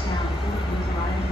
Now.